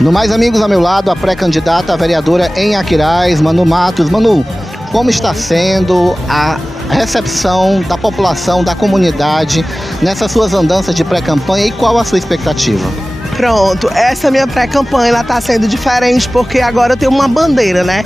No Mais Amigos ao meu lado, a pré-candidata vereadora em Aquiraz, Manu Matos. Manu, como está sendo a recepção da população, da comunidade nessas suas andanças de pré-campanha e qual a sua expectativa? Pronto, essa minha pré-campanha ela está sendo diferente porque agora eu tenho uma bandeira, né?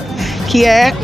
Que é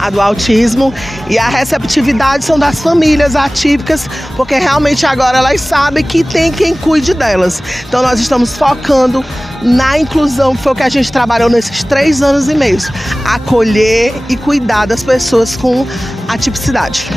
a do autismo e a receptividade são das famílias atípicas, porque realmente agora elas sabem que tem quem cuide delas. Então nós estamos focando na inclusão, que foi o que a gente trabalhou nesses três anos e meio, acolher e cuidar das pessoas com atipicidade.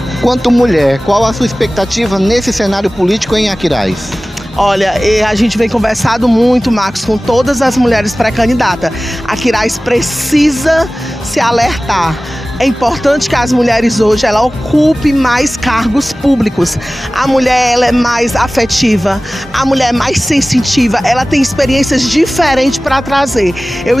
Quanto mulher, qual a sua expectativa nesse cenário político em Aquiraz? Olha, a gente vem conversado muito, Marcos, com todas as mulheres pré-candidatas. A Quirais precisa se alertar. É importante que as mulheres hoje ela ocupe mais cargos públicos. A mulher ela é mais afetiva, a mulher é mais sensitiva, ela tem experiências diferentes para trazer. Eu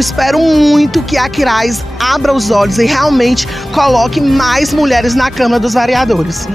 espero muito que a Quirais abra os olhos e realmente coloque mais mulheres na Câmara dos Vereadores.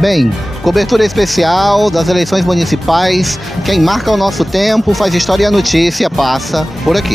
Bem, cobertura especial das eleições municipais. Quem marca o nosso tempo, faz história e a notícia, passa por aqui.